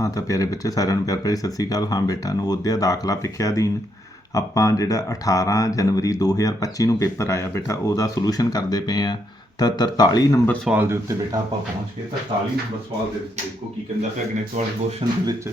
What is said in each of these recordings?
ਹਾਂ, ਤਾਂ ਪਿਆਰੇ ਬੱਚੇ, ਸਾਰਿਆਂ ਨੂੰ ਪਿਆਰ ਭਰੀ ਸਤਿ ਸ੍ਰੀ ਅਕਾਲ। ਹਾਂ, ਬੇਟਾ ਨਵੋਦਿਆ ਦਾਖਲਾ ਪ੍ਰੀਖਿਆ ਅਧੀਨ। ਆਪਾਂ ਜਿਹੜਾ 18 ਜਨਵਰੀ 2025 ਨੂੰ ਪੇਪਰ ਆਇਆ ਬੇਟਾ, ਉਹਦਾ ਸੋਲੂਸ਼ਨ ਕਰਦੇ ਪਏ ਆ। ਤਾਂ 43 ਨੰਬਰ ਸਵਾਲ ਦੇ ਉੱਤੇ ਬੇਟਾ ਆਪਾਂ ਪਹੁੰਚ ਗਏ। ਤਾਂ 43 ਨੰਬਰ ਸਵਾਲ ਦੇ ਵਿੱਚ ਦੇਖੋ ਕੀ ਕਹਿੰਦਾ ਪਿਆ ਗਣਿਤ ਵਾਲੇ ਕੁਐਸਚਨ ਦੇ ਵਿੱਚ।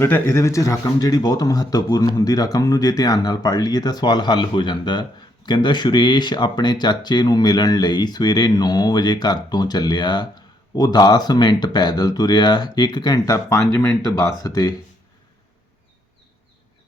ਬੇਟਾ, ਇਹਦੇ ਵਿੱਚ ਰਕਮ ਜਿਹੜੀ ਬਹੁਤ ਮਹੱਤਵਪੂਰਨ ਹੁੰਦੀ, ਰਕਮ ਨੂੰ ਜੇ ਧਿਆਨ ਨਾਲ ਪੜ੍ਹ ਲਈਏ ਤਾਂ ਸਵਾਲ ਹੱਲ ਹੋ ਜਾਂਦਾ। ਕਹਿੰਦਾ, ਸੁਰੇਸ਼ ਆਪਣੇ ਚਾਚੇ ਨੂੰ ਮਿਲਣ ਲਈ ਸਵੇਰੇ 9 ਵਜੇ ਘਰ ਤੋਂ ਚੱਲਿਆ। ਉਹ 10 ਮਿੰਟ ਪੈਦਲ ਤੁਰਿਆ 1 ਘੰਟਾ 5 ਮਿੰਟ ਬੱਸ ਤੇ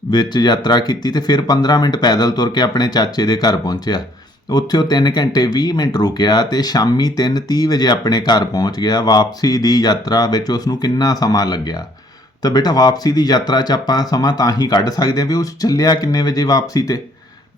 ਵਿੱਚ ਯਾਤਰਾ ਕੀਤੀ ਤੇ ਫਿਰ 15 ਮਿੰਟ ਪੈਦਲ ਤੁਰ ਕੇ ਆਪਣੇ ਚਾਚੇ ਦੇ ਘਰ ਪਹੁੰਚਿਆ। ਉੱਥੇ ਉਹ 3 ਘੰਟੇ 20 ਮਿੰਟ ਰੁਕਿਆ ਤੇ ਸ਼ਾਮੀ 3:30 ਵਜੇ ਆਪਣੇ ਘਰ ਪਹੁੰਚ ਗਿਆ। ਵਾਪਸੀ ਦੀ ਯਾਤਰਾ ਵਿੱਚ ਉਸ ਨੂੰ ਕਿੰਨਾ ਸਮਾਂ ਲੱਗਿਆ? ਤਾਂ ਬੇਟਾ, ਵਾਪਸੀ ਦੀ ਯਾਤਰਾ 'ਚ ਆਪਾਂ ਸਮਾਂ ਤਾਂ ਹੀ ਕੱਢ ਸਕਦੇ ਹਾਂ ਵੀ ਉਸ ਚੱਲਿਆ ਕਿੰਨੇ ਵਜੇ ਵਾਪਸੀ ਤੇ।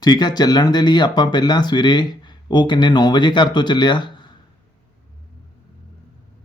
ਠੀਕ ਹੈ, ਚੱਲਣ ਦੇ ਲਈ ਆਪਾਂ ਪਹਿਲਾਂ ਸਵੇਰੇ ਉਹ ਕਿੰਨੇ 9 ਵਜੇ ਘਰ ਤੋਂ ਚੱਲਿਆ?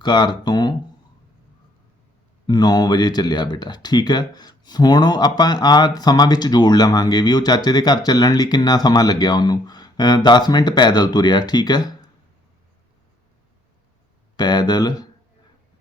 ਘਰ ਤੋਂ 9 ਵਜੇ ਚੱਲਿਆ ਬੇਟਾ, ਠੀਕ ਹੈ? ਹੁਣ ਆਪਾਂ ਆ ਸਮਾਂ ਵਿੱਚ ਜੋੜ ਲਵਾਂਗੇ ਵੀ ਉਹ ਚਾਚੇ ਦੇ ਘਰ ਚੱਲਣ ਲਈ ਕਿੰਨਾ ਸਮਾਂ ਲੱਗਿਆ ਉਹਨੂੰ। ਅਹ 10 ਮਿੰਟ ਪੈਦਲ ਤੁਰਿਆ, ਠੀਕ ਹੈ? ਪੈਦਲ,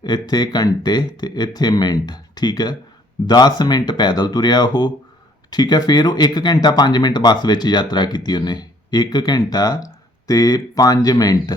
ਇੱਥੇ ਘੰਟੇ ਤੇ ਇੱਥੇ ਮਿੰਟ, ਠੀਕ ਹੈ? 10 ਮਿੰਟ ਪੈਦਲ ਤੁਰਿਆ ਉਹ, ਠੀਕ ਹੈ? ਫਿਰ ਉਹ 1 ਘੰਟਾ 5 ਮਿੰਟ ਬੱਸ ਵਿੱਚ ਯਾਤਰਾ ਕੀਤੀ ਉਹਨੇ। 1 ਘੰਟਾ ਤੇ 5 ਮਿੰਟ।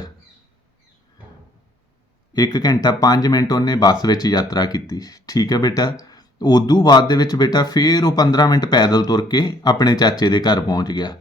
1 ਘੰਟਾ 5 ਮਿੰਟ ਉਹਨੇ ਬੱਸ ਵਿੱਚ ਯਾਤਰਾ ਕੀਤੀ। ਠੀਕ ਹੈ ਬੇਟਾ? ਉਦੋਂ ਬਾਅਦ ਦੇ ਵਿੱਚ ਬੇਟਾ ਫਿਰ ਉਹ 15 ਮਿੰਟ ਪੈਦਲ ਤੁਰ ਕੇ ਆਪਣੇ ਚਾਚੇ ਦੇ ਘਰ ਪਹੁੰਚ ਗਿਆ।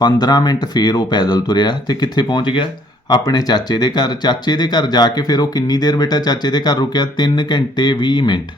15 ਮਿੰਟ ਫਿਰ ਉਹ ਪੈਦਲ ਤੁਰਿਆ ਤੇ ਕਿੱਥੇ ਪਹੁੰਚ ਗਿਆ? ਆਪਣੇ ਚਾਚੇ ਦੇ ਘਰ। ਚਾਚੇ ਦੇ ਘਰ ਜਾ ਕੇ ਫਿਰ ਉਹ ਕਿੰਨੀ ਦੇਰ ਬੇਟਾ ਚਾਚੇ ਦੇ ਘਰ ਰੁਕਿਆ? 3 ਘੰਟੇ 20 ਮਿੰਟ।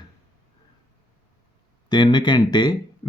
3 ਘੰਟੇ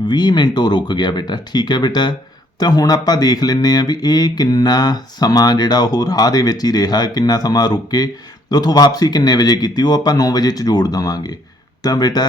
20 ਮਿੰਟ ਉਹ ਰੁਕ ਗਿਆ ਬੇਟਾ। ਠੀਕ ਹੈ ਬੇਟਾ? ਤਾਂ ਹੁਣ ਆਪਾਂ ਦੇਖ ਲੈਂਦੇ ਆ ਵੀ ਇਹ ਕਿੰਨਾ ਸਮਾਂ ਜਿਹੜਾ ਉਹ ਰਾਹ ਦੇ ਵਿੱਚ ਹੀ ਰਿਹਾ, ਕਿੰਨਾ ਸਮਾਂ ਰੁਕ ਕੇ ਉਥੋਂ ਵਾਪਸੀ ਕਿੰਨੇ ਵਜੇ ਕੀਤੀ? ਉਹ ਆਪਾਂ 9 ਵਜੇ ਚ ਜੋੜ ਦਵਾਂਗੇ। ਤਾਂ ਬੇਟਾ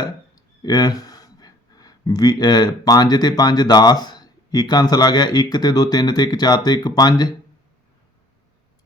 5 ਤੇ 5 10 ਇੱਕ ਆਨਸਰ ਆ ਗਿਆ 1 ਤੇ 2 3 ਤੇ 1 4 ਤੇ 1 5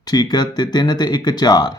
ਠੀਕ ਹੈ, ਤੇ 3 ਤੇ 1 4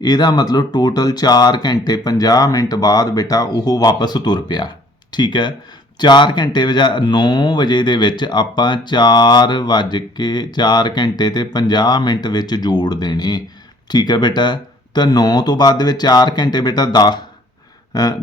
ਇਹਦਾ ਮਤਲਬ ਟੋਟਲ 4 ਘੰਟੇ 50 ਮਿੰਟ ਬਾਅਦ ਬੇਟਾ ਉਹ ਵਾਪਸ ਤੁਰ ਪਿਆ। ਠੀਕ ਹੈ 4 ਘੰਟੇ ਵਜਾ 9 ਵਜੇ ਦੇ ਵਿੱਚ ਆਪਾਂ 4 ਵੱਜ ਕੇ 4 ਘੰਟੇ ਤੇ 50 ਮਿੰਟ ਵਿੱਚ ਜੋੜ ਦੇਣੇ। ਠੀਕ ਹੈ ਬੇਟਾ। ਤਾਂ 9 ਤੋਂ ਬਾਅਦ ਦੇ ਵਿੱਚ 4 ਘੰਟੇ ਬੇਟਾ 10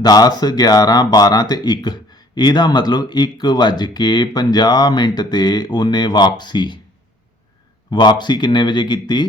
10 11 12 ਤੇ 1 ਇਹਦਾ ਮਤਲਬ 1 ਵੱਜ ਕੇ 50 ਮਿੰਟ ਤੇ ਉਹਨੇ ਵਾਪਸੀ। ਵਾਪਸੀ ਕਿੰਨੇ ਵਜੇ ਕੀਤੀ?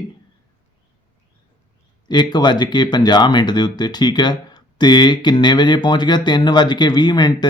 1 ਵੱਜ ਕੇ 50 ਮਿੰਟ ਦੇ ਉੱਤੇ, ਠੀਕ ਹੈ। ਤੇ ਕਿੰਨੇ ਵਜੇ ਪਹੁੰਚ ਗਿਆ? 3 ਵੱਜ ਕੇ 20 ਮਿੰਟ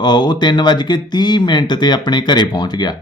ਉਹ 3 ਵੱਜ ਕੇ 30 ਮਿੰਟ ਤੇ ਆਪਣੇ ਘਰੇ ਪਹੁੰਚ ਗਿਆ।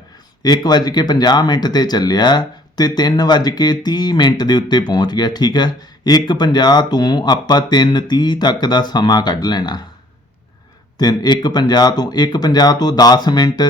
1 ਵੱਜ ਕੇ 50 ਮਿੰਟ ਤੇ ਚੱਲਿਆ। ਤੇ 3 ਵੱਜ ਕੇ 30 ਮਿੰਟ ਦੇ ਉੱਤੇ ਪਹੁੰਚ ਗਿਆ, ਠੀਕ ਹੈ? 1:50 ਤੋਂ ਆਪਾਂ 3:30 ਤੱਕ ਦਾ ਸਮਾਂ ਕੱਢ ਲੈਣਾ। ਤੇ 1:50 ਤੋਂ 1:50 ਤੋਂ 10 ਮਿੰਟ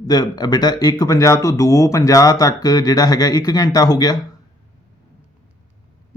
ਦ- ਬੇਟਾ 1:50 ਤੋਂ 2:50 ਤੱਕ ਜਿਹੜਾ ਹੈਗਾ 1 ਘੰਟਾ ਹੋ ਗਿਆ।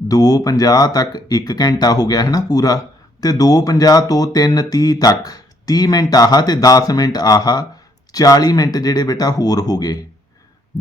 2:50 ਤੱਕ 1 ਘੰਟਾ ਹੋ ਗਿਆ ਹੈ ਨਾ ਪੂਰਾ। ਤੇ 2:50 ਤੋਂ 3:30 ਤੱਕ 30 ਮਿੰਟ ਆਹਾ ਤੇ 10 ਮਿੰਟ ਆਹਾ 40 ਮਿੰਟ ਜਿਹੜੇ ਬੇਟਾ ਹੋਰ ਹੋ ਗਏ।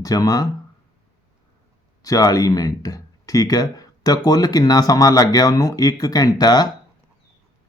ਜਮਾ 40 ਮਿੰਟ। ਠੀਕ ਹੈ? ਤਾਂ ਕੁੱਲ ਕਿੰਨਾ ਸਮਾਂ ਲੱਗ ਗਿਆ ਉਹਨੂੰ? 1 ਘੰਟਾ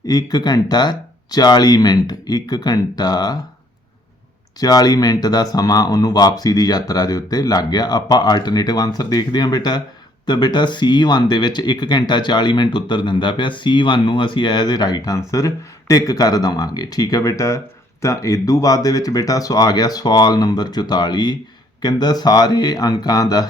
1 ਘੰਟਾ 40 ਮਿੰਟ। 1 ਘੰਟਾ 40 ਮਿੰਟ ਦਾ ਸਮਾਂ ਉਹਨੂੰ ਵਾਪਸੀ ਦੀ ਯਾਤਰਾ ਦੇ ਉੱਤੇ ਲੱਗ ਗਿਆ। ਆਪਾਂ ਆਲਟਰਨੇਟਿਵ ਆਨਸਰ ਦੇਖਦੇ ਹਾਂ ਬੇਟਾ। ਤਾਂ ਬੇਟਾ C1 ਦੇ ਵਿੱਚ 1 ਘੰਟਾ 40 ਮਿੰਟ ਉੱਤਰ ਦਿੰਦਾ ਪਿਆ। C1 ਨੂੰ ਅਸੀਂ as a right answer tick ਕਰ ਦਵਾਂਗੇ। ਠੀਕ ਹੈ ਬੇਟਾ? ਤਾਂ ਇਦੋਂ ਬਾਅਦ ਦੇ ਵਿੱਚ ਬੇਟਾ ਸੋ ਆ ਗਿਆ ਸਵਾਲ ਨੰਬਰ 44 ਕਹਿੰਦਾ ਸਾਰੇ ਅੰਕਾਂ ਦਾ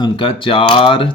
ਅੰਕਾਂ 4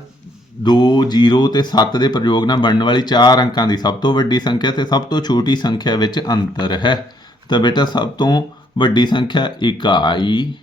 2 0 ਤੇ 7 ਦੇ ਪ੍ਰਯੋਗ ਨਾਲ ਬਣਨ ਵਾਲੀ ਚਾਰ ਅੰਕਾਂ ਦੀ ਸਭ ਤੋਂ ਵੱਡੀ ਸੰਖਿਆ ਤੇ ਸਭ ਤੋਂ ਛੋਟੀ ਸੰਖਿਆ ਵਿੱਚ ਅੰਤਰ ਹੈ। ਤਾਂ ਬੇਟਾ, ਸਭ ਤੋਂ ਵੱਡੀ ਸੰਖਿਆ ਇਕਾਈ,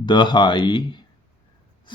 ਦਹਾਈ,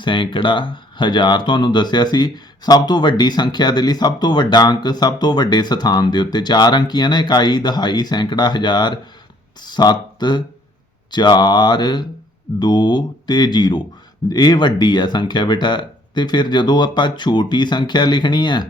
ਸੈਂਕੜਾ, ਹਜ਼ਾਰ ਤੁਹਾਨੂੰ ਦੱਸਿਆ ਸੀ। ਸਭ ਤੋਂ ਵੱਡੀ ਸੰਖਿਆ ਦੇ ਲਈ ਸਭ ਤੋਂ ਵੱਡਾ ਅੰਕ, ਸਭ ਤੋਂ ਵੱਡੇ ਸਥਾਨ ਦੇ ਉੱਤੇ ਚਾਰ ਅੰਕੀਆਂ ਨੇ, ਇਕਾਈ, ਦਹਾਈ, ਸੈਂਕੜਾ, ਹਜ਼ਾਰ 7 4 2 ਤੇ 0 ਇਹ ਵੱਡੀ ਆ ਸੰਖਿਆ ਬੇਟਾ, ਤੇ ਫਿਰ ਜਦੋਂ ਆਪਾਂ ਛੋਟੀ ਸੰਖਿਆ ਲਿਖਣੀ ਹੈ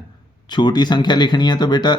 ਛੋਟੀ ਸੰਖਿਆ ਲਿਖਣੀ ਹੈ ਤਾਂ ਬੇਟਾ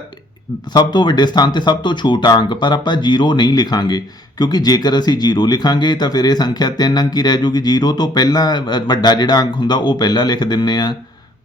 ਸਭ ਤੋਂ ਵੱਡੇ ਸਥਾਨ ਤੇ ਸਭ ਤੋਂ ਛੋਟਾ ਅੰਕ, ਪਰ ਆਪਾਂ 0 ਨਹੀਂ ਲਿਖਾਂਗੇ, ਕਿਉਂਕਿ ਜੇਕਰ ਅਸੀਂ 0 ਲਿਖਾਂਗੇ ਤਾਂ ਫਿਰ ਇਹ ਸੰਖਿਆ 3 ਅੰਕੀ ਰਹਿ ਜੂਗੀ। 0 ਤੋਂ ਪਹਿਲਾਂ ਵੱਡਾ ਜਿਹੜਾ ਅੰਕ ਹੁੰਦਾ ਉਹ ਪਹਿਲਾਂ ਲਿਖ ਦਿੰਨੇ ਆ।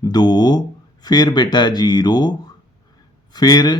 2 ਫਿਰ ਬੇਟਾ 0 ਫਿਰ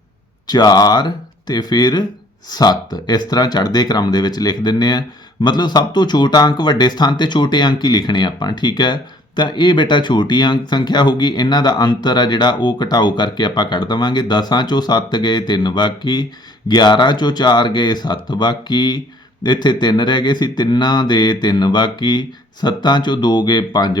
4 ਤੇ ਫਿਰ 7 ਇਸ ਤਰ੍ਹਾਂ ਚੜ੍ਹਦੇ ਕ੍ਰਮ ਦੇ ਵਿੱਚ ਲਿਖ ਦਿੰਨੇ ਆ। ਮਤਲਬ ਸਭ ਤੋਂ ਛੋਟਾ ਅੰਕ ਵੱਡੇ ਸਥਾਨ ਤੇ ਛੋਟੇ ਅੰਕ ਹੀ ਲਿਖਣੇ ਆਪਾਂ, ਠੀਕ ਹੈ? ਤਾਂ ਇਹ ਬੇਟਾ ਛੋਟੀ ਅੰਕ ਸੰਖਿਆ ਹੋਗੀ ਇਹਨਾਂ ਦਾ ਅੰਤਰ ਆ ਜਿਹੜਾ ਉਹ ਘਟਾਓ ਕਰਕੇ ਆਪਾਂ ਕੱਢ ਦਵਾਂਗੇ। 10 ਚੋਂ 7 ਗਏ 3 ਬਾਕੀ 11 ਚੋਂ 4 ਗਏ 7 ਬਾਕੀ, ਇੱਥੇ 3 ਰਹਿ ਗਏ ਸੀ, ਤਿੰਨਾਂ ਦੇ 3 ਬਾਕੀ 7 ਚੋਂ 2 ਗਏ 5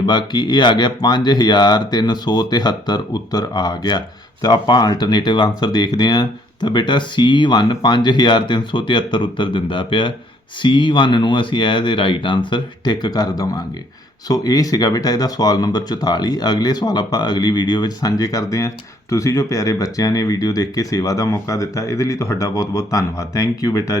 ਬਾਕੀ, ਇਹ ਆ ਗਿਆ 5373 ਉੱਤਰ ਆ ਗਿਆ। ਤਾਂ ਆਪਾਂ ਅਲਟਰਨੇਟਿਵ ਆਨਸਰ ਦੇਖਦੇ ਹਾਂ। ਤਾਂ ਬੇਟਾ C1 5373 ਉੱਤਰ ਦਿੰਦਾ ਪਿਆ। C1 ਨੂੰ ਅਸੀਂ ਐਜ਼ ਇਹਦੇ ਰਾਈਟ ਆਨਸਰ ਟਿਕ ਕਰ ਦਵਾਂਗੇ। ਸੋ ਇਹ ਸੀਗਾ ਬੇਟਾ, ਇਹਦਾ ਸਵਾਲ ਨੰਬਰ 44 ਅਗਲੇ ਸਵਾਲ ਆਪਾਂ ਅਗਲੀ ਵੀਡੀਓ ਵਿੱਚ ਸਾਂਝੇ ਕਰਦੇ ਹਾਂ। ਤੁਸੀਂ ਜੋ ਪਿਆਰੇ ਬੱਚਿਆਂ ਨੇ ਵੀਡੀਓ ਦੇਖ ਕੇ ਸੇਵਾ ਦਾ ਮੌਕਾ ਦਿੱਤਾ, ਇਹਦੇ ਲਈ ਤੁਹਾਡਾ ਬਹੁਤ ਬਹੁਤ ਧੰਨਵਾਦ। ਥੈਂਕ ਯੂ ਬੇਟਾ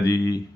ਜੀ।